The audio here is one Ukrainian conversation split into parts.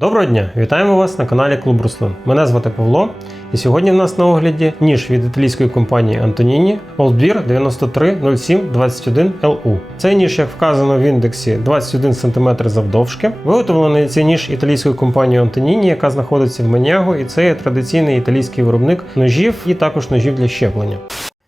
Доброго дня! Вітаємо вас на каналі Клуб Руслин. Мене звати Павло, і сьогодні в нас на огляді ніж від італійської компанії Antonini Oldbeer 930721 LU. Цей ніж, як вказано в індексі, 21 см завдовжки. Виготовлений цей ніж італійською компанією Antonini, яка знаходиться в Меняго, і це є традиційний італійський виробник ножів і також ножів для щеплення.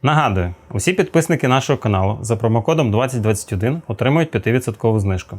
Нагадую, усі підписники нашого каналу за промокодом 2021 отримують 5% знижку.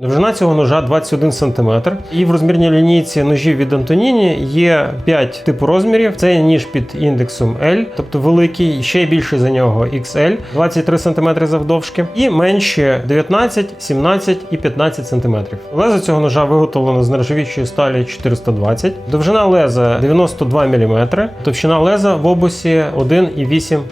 Довжина цього ножа 21 см. І в розмірній лінійці ножів від Антоніні є 5 типу розмірів. Це ніж під індексом L, тобто великий, ще більший за нього XL, 23 см завдовжки, і менші 19, 17 і 15 см. Лезо цього ножа виготовлено з нержавіючої сталі 420, довжина леза 92 мм, товщина леза в обусі 1,8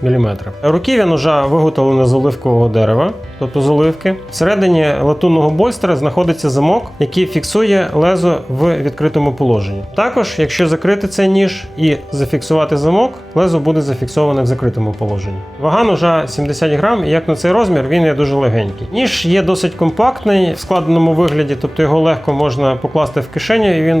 мм. Руків'я ножа виготовлено з оливкового дерева, тобто з оливки. Всередині латунного больстера знаходиться замок, який фіксує лезо в відкритому положенні. Також, якщо закрити цей ніж і зафіксувати замок, лезо буде зафіксоване в закритому положенні. Вага ножа 70 грам, і як на цей розмір, він є дуже легенький. Ніж є досить компактний в складеному вигляді, тобто його легко можна покласти в кишеню, і він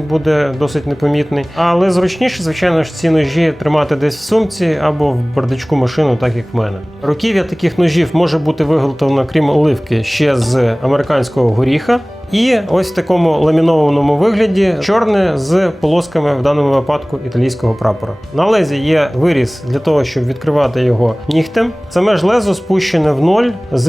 буде досить непомітний. Але зручніше, звичайно ж, ці ножі тримати десь в сумці або в бардачку машину, так як в мене. Руків'я таких ножів може бути виготовлено, крім оливки, ще з американського горіха успіха. І ось в такому ламінованому вигляді чорне з полосками в даному випадку італійського прапора. На лезі є виріз для того, щоб відкривати його нігтем. Саме ж лезо спущене в ноль. З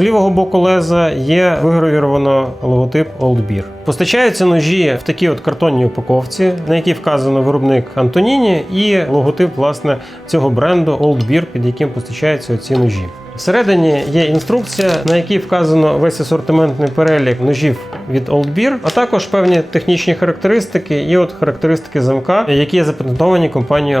лівого боку леза є вигравіровано логотип Old Beer. Постачаються ножі в такій от картонній упаковці, на якій вказано виробник Антоніні і логотип власне цього бренду Old Beer, під яким постачаються ці ножі. Всередині є інструкція, на якій вказано весь асортиментний перелік ножів від Old Beer, а також певні технічні характеристики і от характеристики замка, які є запатентовані компанією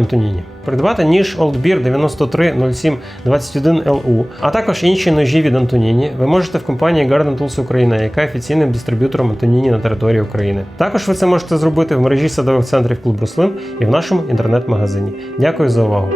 Antonini. Придбати ніж Old Beer 930721 LU, а також інші ножі від Antonini ви можете в компанії Garden Tools Україна, яка офіційним дистриб'ютором Antonini на території України. Також ви це можете зробити в мережі садових центрів Клуб Рослин і в нашому інтернет-магазині. Дякую за увагу!